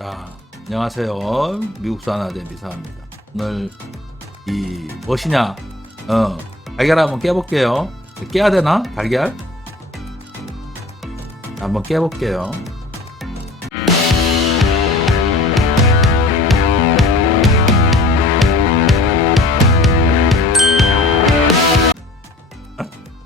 자, 안녕하세요. 미국산 아재 미사입니다. 오늘 이 무엇이냐? 어, 달걀 한번 깨볼게요. 깨야 되나? 달걀? 한번 깨볼게요.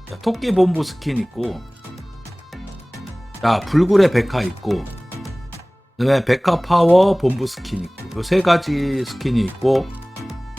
자, 토끼 본부 스킨 있고, 자, 불굴의 백화 있고, 그다음에 백화 파워 본부 스킨 있고, 요 세 가지 스킨이 있고,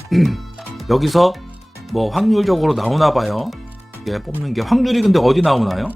여기서 뭐 확률적으로 나오나 봐요. 이게 뽑는 게 확률이 근데 어디 나오나요?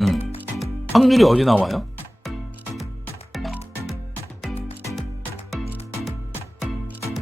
음, 확률이 어디 나와요?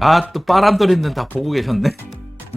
아, 또 빠람돌이는 다 보고 계셨네.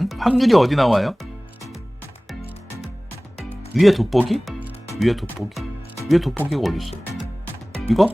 응? 확률이 어디 나와요? 위에 돋보기? 위에 돋보기? 위에 돋보기가 있어요? 이거?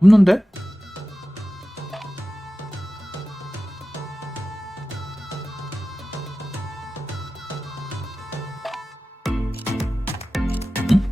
없는데? 응?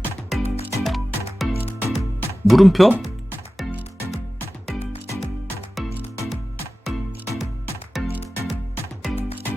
물음표?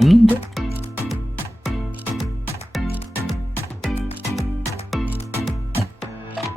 없는데?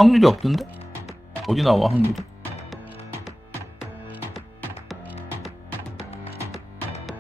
확률이 없던데? 어디 나와 확률이?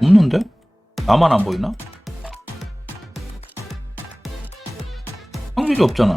없는데? 나만 안 보이나? 확률이 없잖아.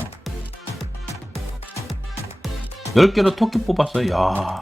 10개로 토끼 뽑았어요. 야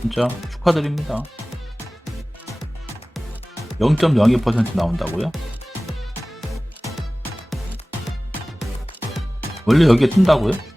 진짜 축하드립니다. 0.02% 나온다고요? 원래 여기에 뜬다고요?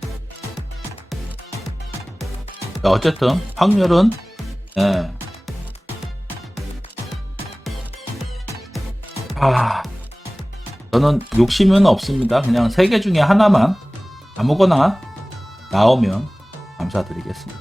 자, 어쨌든 확률은 예. 아 저는 욕심은 없습니다. 그냥 세 개 중에 하나만 아무거나 나오면 감사드리겠습니다.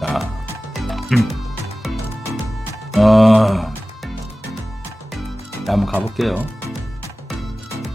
자, 음. 어, 자, 한번 가볼게요.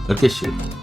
10개씩.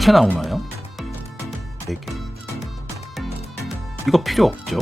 이렇게 나오나요? 이렇게. 이거 필요 없죠?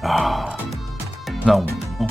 아, 나오는군요.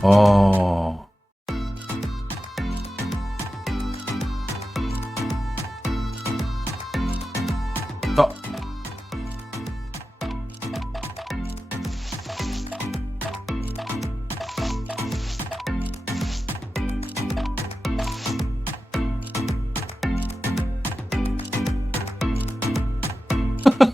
어, 자.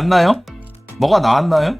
봤나요? 뭐가 나왔나요?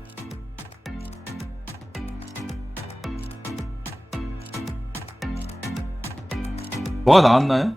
뭐가 나왔나요?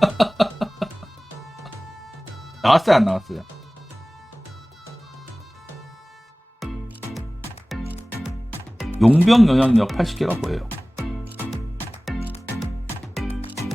나왔어요, 안 나왔어요? 용병 영향력 80개가 뭐예요?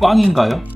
꽝인가요?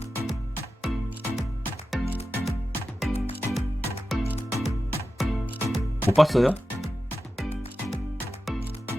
못 봤어요?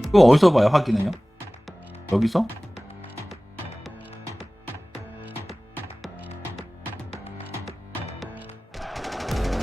그거 어디서 봐요? 확인해요? 여기서?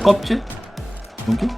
껍질? 여기?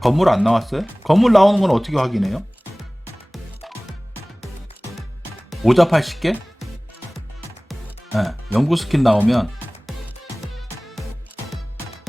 건물 안 나왔어요? 건물 나오는 건 어떻게 확인해요? 모자 80개? 네, 연구 스킨 나오면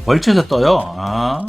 월체에서 떠요. 아.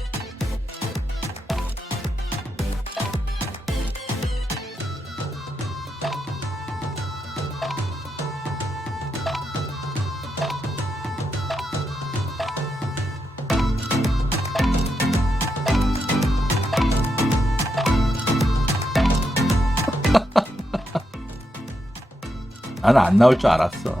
나는 안 나올 줄 알았어.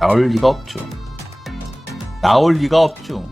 나올 리가 없죠. 나올 리가 없죠.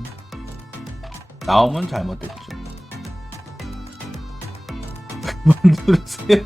나오면 잘못됐죠. 그만 누르세요.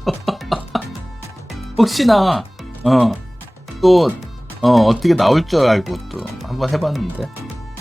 혹시나 어또 어, 어떻게 나올 줄 알고 또 한번 해봤는데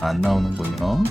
안 나오는군요.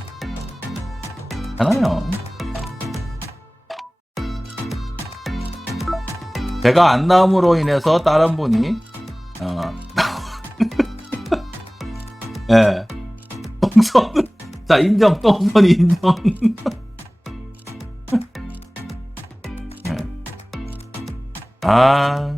괜찮아요. 제가 안 나옴으로 인해서 다른 분이 어 예. 똥손 자 인정 똥손 인정 예. 아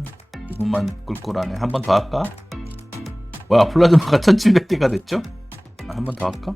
이분만 꿀꿀하네 한 번 더 할까? 뭐야 플라즈마가 1700개가 됐죠? 한 번 더 할까?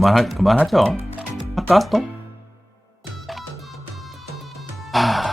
그만하, 그만하죠. 할까 또? 하...